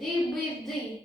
народна пісня